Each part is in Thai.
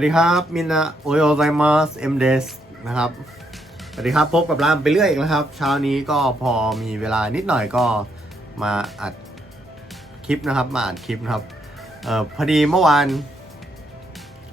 วัสดีครับ มินะโอโยไซมัสเอ็มเดสนะครับ สวัสดีครับ พบกับรามไปเรื่อยอีกแล้วครับ เช้านี้ก็พอมีเวลานิดหน่อยก็มาอัดคลิปนะครับ มาอัดคลิปนะครับ เอ่อ พอดีเมื่อวาน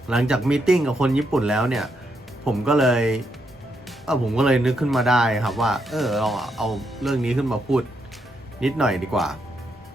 หลังจากมีติ้งกับคนญี่ปุ่นแล้วเนี่ย ผมก็เลยเออผมก็เลยนึกขึ้นมาได้ครับว่า เออเราเอาเรื่องนี้ขึ้นมาพูดนิดหน่อยดีกว่า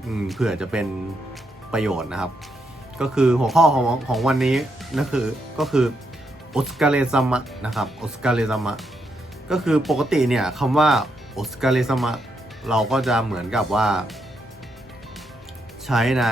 อืมเผื่อจะเป็นประโยชน์นะครับ ก็คือหัวข้อของของวันนี้นั่นคือก็คือโอสการ์เซมะนะครับโอสการ์เซมะก็คือปกติเนี่ยคำว่าโอสการ์เซมะเราก็จะเหมือนกับว่า ใช้ใน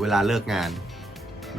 เวลาเลิกงาน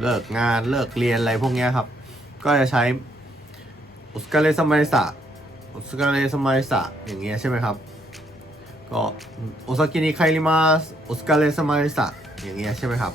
เลิกงานเลิกเรียนอะไรพวกนี้ครับ ก็จะใช้โอสการ์สมัยสะโอสการ์สมัยสะอย่างเงี้ยใช่ไหมครับก็โอซากินิไคริมาสโอสการ์สมัยสะ อย่างเงี้ยใช่ไหมครับ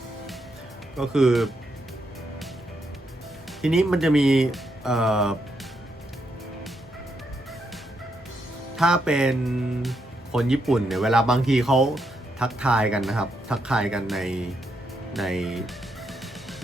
ก็คือ ทีนี้มันจะมีเอ่อถ้าเป็นคนญี่ปุ่นเนี่ยเวลาบางทีเขาทักทายกันนะครับ ทักทายกันในใน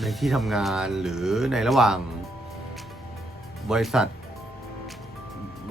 ในที่ทำงานหรือในระหว่างบริษัท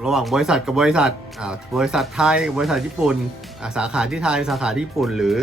ระหว่างบริษัทกับบริษัทอ่าบริษัทไทยกับบริษัทญี่ปุ่นอ่าสาขาที่ไทยสาขาที่ญี่ปุ่นหรือ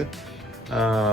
อ่อ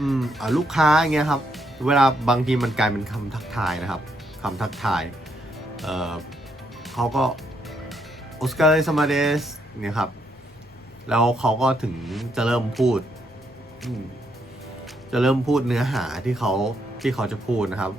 อืมอ่าลูกค้าอย่างเงี้ยครับ เวลาบางทีมันกลายเป็นคำทักทายนะครับคำทักทายเอ่อเขาก็โอสการ์สมาเดสเนี่ยครับ แล้วเขาก็ถึงจะเริ่มพูด จะเริ่มพูดเนื้อหาที่เขาที่เขาจะพูดนะครับ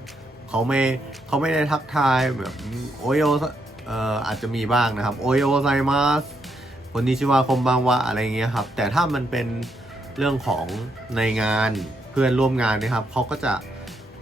เขาไม่เขาไม่ได้ทักทายแบบโอโยเอ่ออาจจะมีบ้างนะครับ โอโยไซมัส คนนี้ชื่อว่าคมบางวะอะไรเงี้ยครับ แต่ถ้ามันเป็นเรื่องของในงานเพื่อนร่วมงานนะครับเขาก็จะ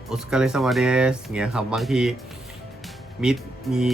โอสการ์เลสมาเดสเงี้ยครับบางทีมีมี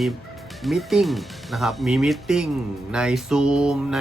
มิทติ้งนะครับมีมิทติ้งใน Zoom ใน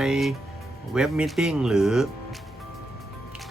เว็บมิทติ้งหรือ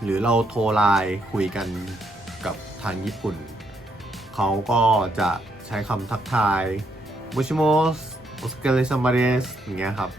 หรือเราโทรไลน์คุยกันกับทางญี่ปุ่น เขาก็จะใช้คำทักทายโมชิโมสโอสเกเลซัมบาเดสอย่างเงี้ยครับ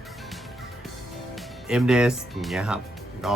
เอ็มเดสอย่างเงี้ยครับ ก็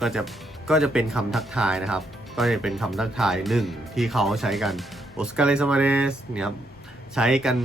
ก็จะก็จะเป็นคำทักทายนะครับ ก็จะเป็นคำทักทายหนึ่งที่เขาใช้กันโอสเกเลซัมาเดสเนี่ยครับใช้กัน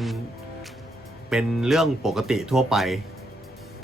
เป็นเรื่องปกติทั่วไป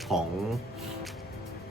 ของ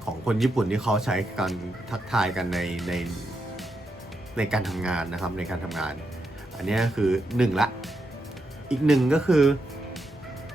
ของคนญี่ปุ่นที่เขาใช้กันทักทายกันในในในการทำงานนะครับในการทำงาน อันนี้คือหนึ่งละ อีกหนึ่งก็คือ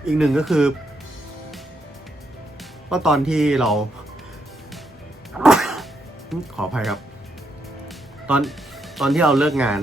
อีกหนึ่งก็คือ ว่าตอนที่เรา ขออภัยครับ ตอนตอนที่เราเลิกงาน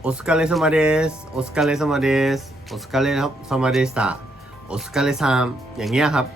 โอสการ์เลสมาเดสโอสการ์เลสมาเดสโอสการ์เลสมาเดสตาโอสการ์เลซามอย่างเงี้ยครับ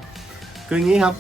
คืออย่างงี้ครับ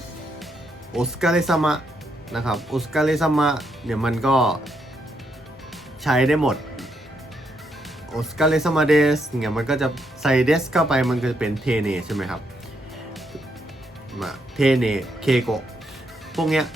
โอสการ์เลซามะนะครับโอสการ์เลซามะเนี่ยมันก็ใช้ได้หมดโอสการ์เลสมาเดสเนี่ยมันก็จะใส่เดสเข้าไปมันก็จะเป็นเทเนใช่ไหมครับ มาเทเนเคโกพวกเนี้ย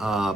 เอ่อ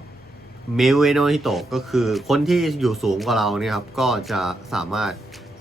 เมเวโนฮิโตก็คือคนที่อยู่สูงกว่าเราเนี่ยครับ ก็จะสามารถ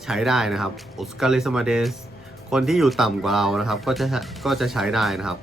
ใช้ได้นะครับโอสการ์เลสมาเดสคนที่อยู่ต่ำกว่าเรานะครับ ก็จะก็จะใช้ได้นะครับ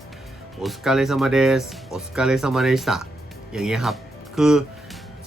โอสการ์เลสมาเดสโอสการ์เลสมาเดสะอย่างเงี้ยครับ คือ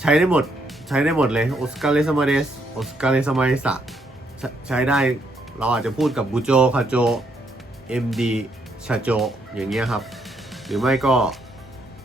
ใช้ได้หมดใช้ได้หมดเลยโอสการ์เลสมาเดสโอสการ์เลสมาเดสะใช้ได้เราอาจจะพูดกับบูโจคาโจ MD ชาโจ อย่างเงี้ยครับ หรือไม่ก็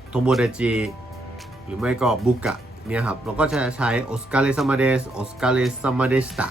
โทโมเดจิหรือไม่ก็บุกะเนี่ยครับ เราก็จะใช้โอสการ์เลสมาเดสโอสการ์เลสมาเดสตะ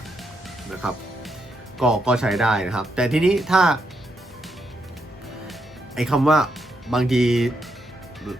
นะครับ ก็ก็ใช้ได้นะครับ แต่ทีนี้ถ้า ไอ้คำว่าบางที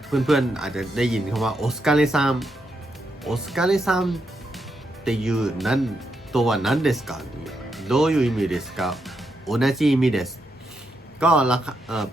เพื่อนๆอาจจะได้ยินคำว่าโอสการ์เลซัม โอสการ์ซัมっていうなんとは何ですかどういう意味ですか同じ意味です ก็ราคาเอ่อ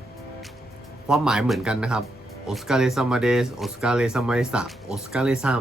ความหมายเหมือนกันนะครับโอสการ์ซัมมาเดสโอสการ์ซัมมาเดสโอสการ์ซัม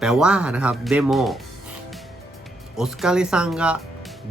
แต่ว่านะครับเดโมโอสการ์ซังが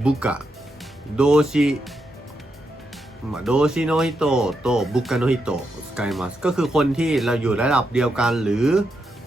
部下動詞まあ、動詞の人と部下の人を使いますก็คือคนที่เราอยู่ระดับเดียวกัน หรือ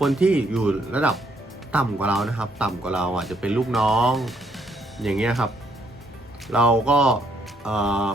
คนที่อยู่ระดับต่ำกว่าเรานะครับ ต่ำกว่าเราอาจจะเป็นลูกน้อง อย่างเงี้ยครับ เราก็เอ่อ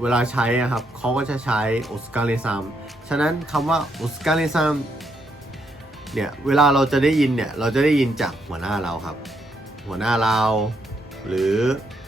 เวลาใช้อะครับเขาก็จะใช้โอสการ์เลซัมฉะนั้นคำว่าโอสการ์เลซัมเนี่ยเวลาเราจะได้ยินเนี่ยเราจะได้ยินจากหัวหน้าเราครับ หัวหน้าเรา หรือ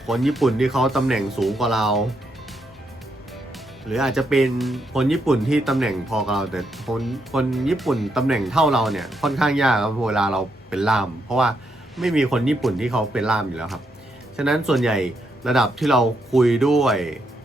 คนญี่ปุ่นที่เขาตำแหน่งสูงกว่าเรา หรืออาจจะเป็นคนญี่ปุ่นที่ตำแหน่งพอกับเรา แต่คนคนญี่ปุ่นตำแหน่งเท่าเราเนี่ยค่อนข้างยากครับเวลาเราเป็นล่าม เพราะว่าไม่มีคนญี่ปุ่นที่เขาเป็นล่ามอยู่แล้วครับ ฉะนั้นส่วนใหญ่ระดับที่เราคุยด้วย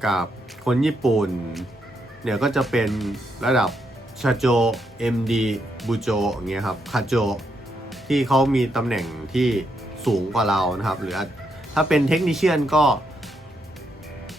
กับคนญี่ปุ่นเนี่ยก็จะเป็นระดับชาโจ MD บูโจอย่างเงี้ยครับคาโจ ที่เขามีตำแหน่งที่สูงกว่าเรานะครับ หรือถ้าเป็นเทคนิชเชียนก็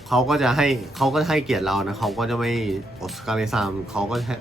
เขาก็จะให้เขาก็ให้เกียรติเรานะเขาก็จะไม่ออสการ์ซามเขาก็ให้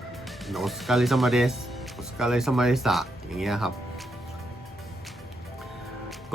ออสการ์ซามาเดสออสการ์ซามาเดสะอย่างเงี้ยครับ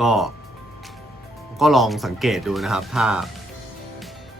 ก็ก็ลองสังเกตดูนะครับ ถ้า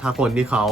ถ้าคนที่เขา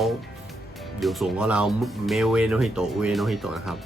อยู่สูงกว่าเราเมเวโนฮิโตเวโนฮิโตนะครับ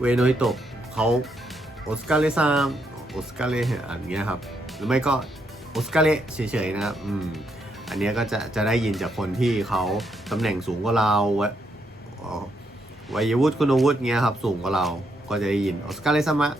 เวโนฮิโตเขาโอสการ์เลซามโอสการ์เลอันเงี้ยครับ หรือไม่ก็โอสการ์เลเฉยๆนะครับอืมอันนี้ก็จะจะได้ยินจากคนที่เขาตำแหน่งสูงกว่าเราวอวัยวุฒิคุณวุฒิเงี้ยครับสูงกว่าเราก็จะได้ยินโอสการ์เลซามะ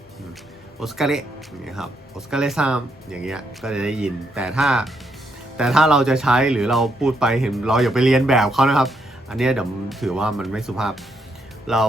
โอสการ์เลอย่างเงี้ยครับโอสการ์เลซามอย่างเงี้ยก็จะได้ยินแต่ถ้า แต่ถ้าเราจะใช้หรือเราพูดไปเห็นเราอย่าไปเรียนแบบเขานะครับ อันเนี้ยเดี๋ยวถือว่ามันไม่สุภาพ เรา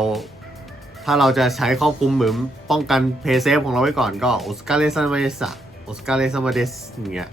ถ้าเราจะใช้ครอบคลุมเหมือนป้องกันเพย์เซฟของเราไว้ก่อนก็โอสการ์เลซามาเดสโอสการ์เลซามาเดสเงี้ย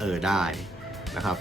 เออได้นะครับ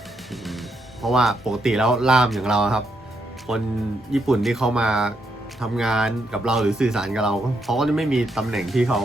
เพราะว่าปกติแล้วล่ามอย่างเราครับ คนญี่ปุ่นที่เขามาทำงานกับเราหรือสื่อสารกับเราเขาก็จะไม่มีตำแหน่งที่เขา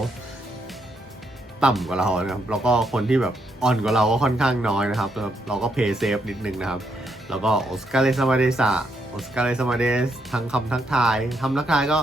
ต่ำกว่าเรานะครับแล้วก็คนที่แบบอ่อนกว่าเราก็ค่อนข้างน้อยนะครับ เราก็เพย์เซฟนิดนึงนะครับ แล้วก็โอสการ์เลซมาเดสะโอสการ์เลซมาเดสทั้งคำทักทายคำทักทายก็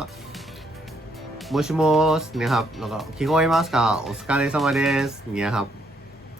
โมชิโมสนะครับ แล้วก็คิโกเอมัสกาโอสการ์เลซมาเดสเงี้ยครับ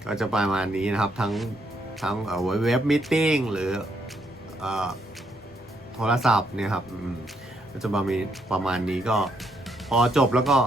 ก็จะประมาณนี้นะครับ ทั้งทั้งเว็บมิ팅หรือเอ่อโทรศัพท์เนี่ยครับก็จะประมาณประมาณนี้ก็พอจบแล้วก็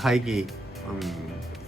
ใครกี่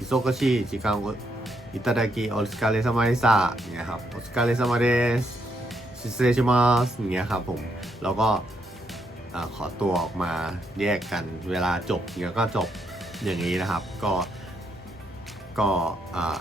อิโซกชิจิกังอิตาดากิโอสการ์เนี่ยครับโอสการ์เลซามาเดสซิเซชิมาสอย่ยครับผมแล้วก็ขอตัวออกมาแยกกันเวลาจบเนี่ยก็จบอย่างนี้นะครับ ก็ก็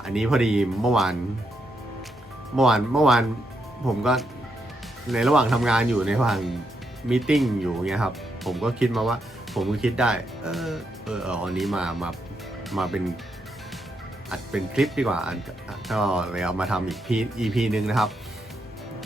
อันนี้พอดีเมื่อวานเมื่อวานเมื่อวานผมก็ในระหว่างทำงานอยู่ในระหว่างมีติ้งอยู่เงี้ยครับ ผมก็คิดมาว่า ผมก็คิดได้ เออเออเอาอันนี้มามามาเป็น อัดเป็นคลิปดีกว่าอันก็เลยเอามาทำอีกพี EP หนึ่งนะครับ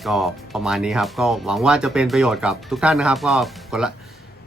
ก็ประมาณนี้ครับ ก็หวังว่าจะเป็นประโยชน์กับทุกท่านนะครับ ก็กดละ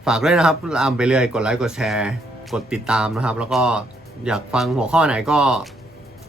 ฝากด้วยนะครับอามไปเรื่อยกดไลค์กดแชร์ กดติดตามนะครับ แล้วก็อยากฟังหัวข้อไหนก็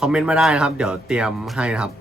คอมเมนต์มาได้นะครับ เดี๋ยวเตรียมให้นะครับ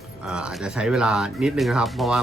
อาจจะใช้เวลานิดนึงนะครับ เพราะว่า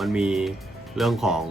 มันมีเรื่องของ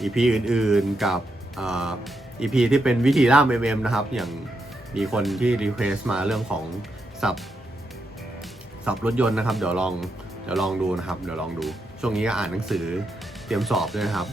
EP อื่นๆกับอ่า EP ที่เป็นวิธีล่าม MM นะครับ อย่างมีคนที่รีเควสมาเรื่องของ สับสับรถยนต์นะครับ เดี๋ยวลองเดี๋ยวลองดูนะครับ เดี๋ยวลองดู ช่วงนี้ก็อ่านหนังสือเตรียมสอบด้วยนะครับ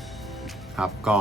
ครับ ก็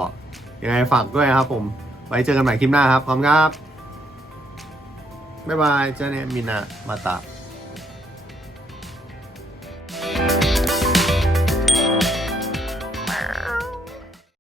ยังไงฝากด้วยครับ ผม ไว้เจอกันใหม่คลิปหน้าครับขอบคุณครับบ๊ายบายเจ้าเนี่ยมินามาตา